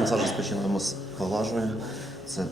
Масаж розпочинаємо з поглажування. Це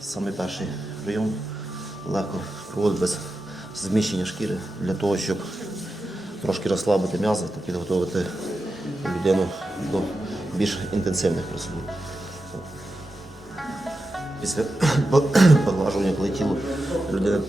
саме перший прийом. Легко проводить без зміщення шкіри для того, щоб трошки розслабити м'язи та підготувати людину до більш інтенсивних процедур. Після поглажування, коли тіло людини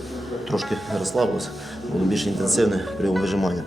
трошки розслабилося, буде більш інтенсивне прийом вижимання.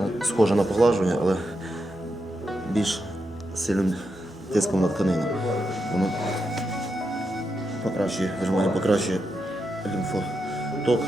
Ну, Схоже на поглажування, але більш сильним тиском на тканину. Воно покращує вижимання, покращує лімфоток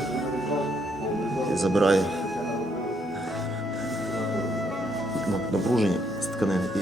і забирає напруження з тканини і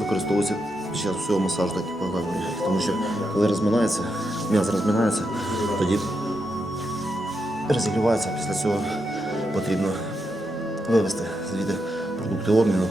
використовується під час всього масажу так і поглажування. Тому що коли розминається, м'яз розминається, тоді розігрівається, після цього потрібно вивести звідти продукти обміну,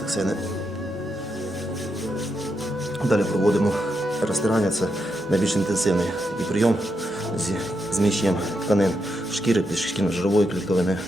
токсини. Далі проводимо розтирання, це найбільш інтенсивний такий прийом зі зміщенням тканин шкіри, шкірно-жирової клітковини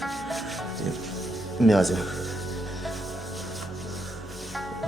і м'язів.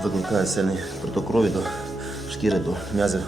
Викликає сильний приток крові до шкіри, до м'язів.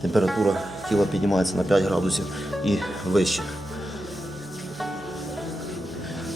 Температура тіла піднімається на 5 градусів і вище.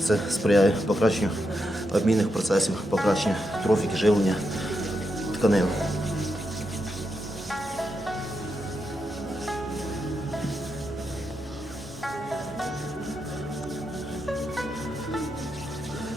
Це сприяє покращенню обмінних процесів, покращенню трофіки, живлення тканин.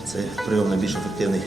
Цей прийом найбільш ефективний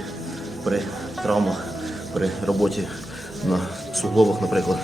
при травмах, при роботі на суглобах, наприклад.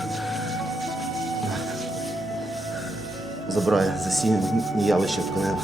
Забирає засінні явища в тканинах.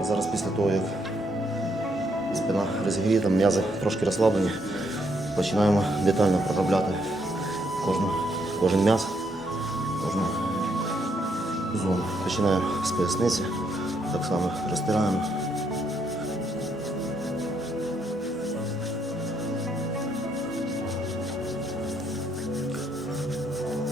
А зараз після того, як спина розігріта, м'язи трошки розслаблені, починаємо детально проробляти кожну, кожен м'яз, кожну зону. Починаємо з поясниці, так само розтираємо.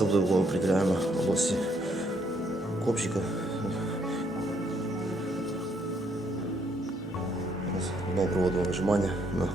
Особливо приділяємо області копчика. Знову проводимо вижимання на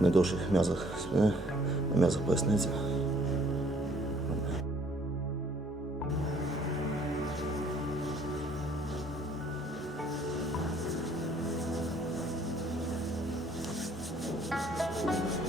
найдовших м'язах спини, на м'язах поясниці.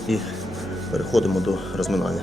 І переходимо до розминання.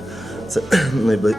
Це найбільш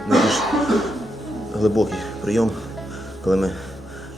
глибокий прийом, коли ми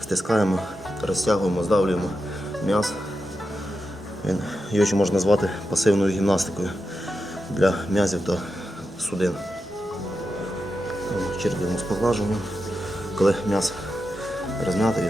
стискаємо, розтягуємо, здавлюємо м'яз. Він, його ще можна назвати пасивною гімнастикою для м'язів та судин. Черпаємо з поглажуванням. Коли м'яз розм'ятий,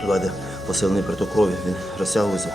туди йде посилений приток крові, він розтягується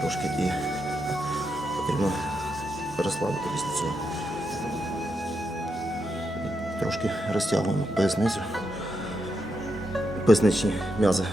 трошки і потрібно розслабити після цього. Трошки розтягуємо поясницю. Поясничні м'язи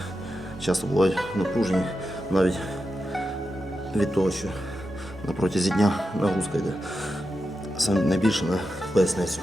часто бувають напружені навіть від того, що на протязі дня нагрузка йде саме найбільше на поясницю.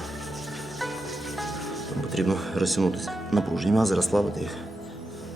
Тому потрібно розтягнутися напружені м'язи, розслабити їх.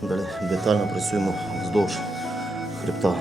Далі детально працюємо вздовж хребта.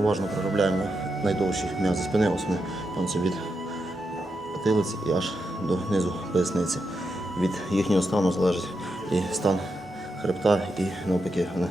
Уважно проробляємо найдовші м'язи спини, там це від потилиці і аж до низу поясниці. Від їхнього стану залежить і стан хребта, і навпаки вони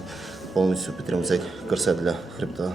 повністю підтримують цей корсет для хребта.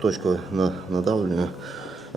Точкове на- надавлення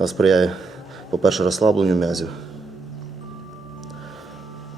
сприяє, по-перше, розслабленню м'язів.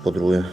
По-друге,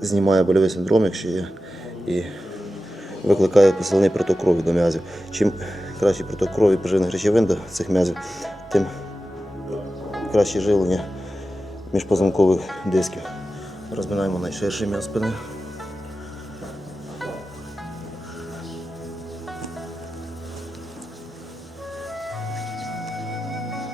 знімає больовий синдром, якщо є, і викликає посилений приток крові до м'язів. Чим кращий приток крові поживних речовин до цих м'язів, тим краще живлення міжпозвонкових дисків. Розминаємо найширший м'яз спини.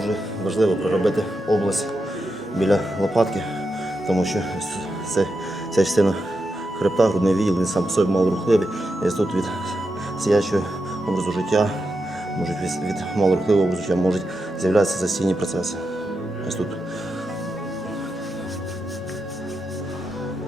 Дуже важливо проробити область біля лопатки, тому що це, ця частина хребта, грудний відділ, він сам по собі малорухливий. І тут від сидячого образу життя, можуть від, від малорухливого образу життя можуть з'являтися застійні процеси. Ось тут.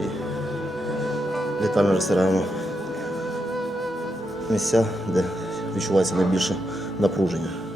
І детально розтираємо місця, де відчувається найбільше напруження.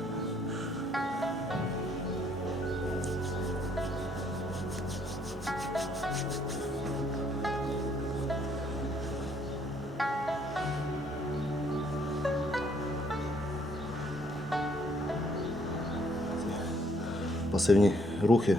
Пасивні рухи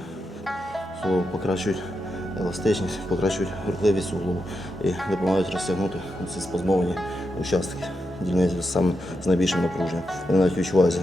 покращують еластичність, покращують рухливість суглобу і допомагають розтягнути ці спазмовані участки дільниці саме з найбільшим напруженням. Вони навіть відчуваються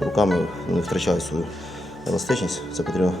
руками, не втрачають свою еластичність. Це потрібно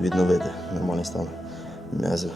відновити нормальний стан м'язів.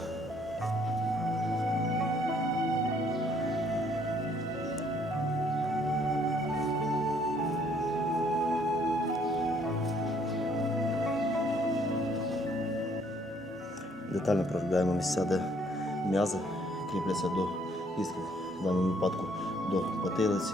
Детально проробляємо місця, де м'язи кріпляться до кістків, в даному випадку до потилиці.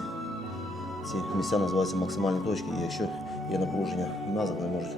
Ці місця називаються максимальні точки, і якщо є напруження м'яза, вони можуть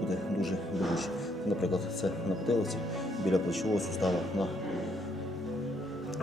бути дуже болючі. Наприклад, це на потилиці, біля плечового сустава, на,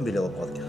біля лопатки.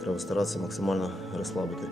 Треба старатися максимально розслабити,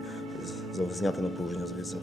зняти напруження звідси.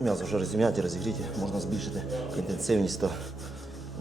М'ясо вже розім'яті, розігріті, можна збільшити інтенсивність та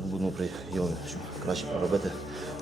будемо прийоми, щоб краще проробити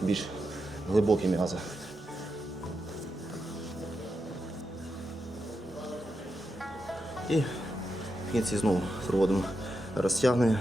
більш глибокі м'язи. І в кінці знову проводимо розтягнення.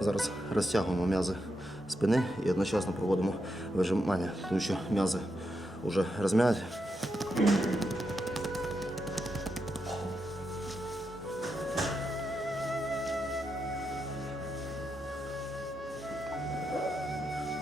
Зараз розтягуємо м'язи спини і одночасно проводимо вижимання, тому що м'язи вже розм'яті.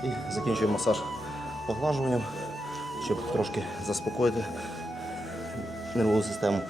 І закінчуємо масаж поглажуванням, щоб трошки заспокоїти нервову систему,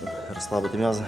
щоб розслабити м'язи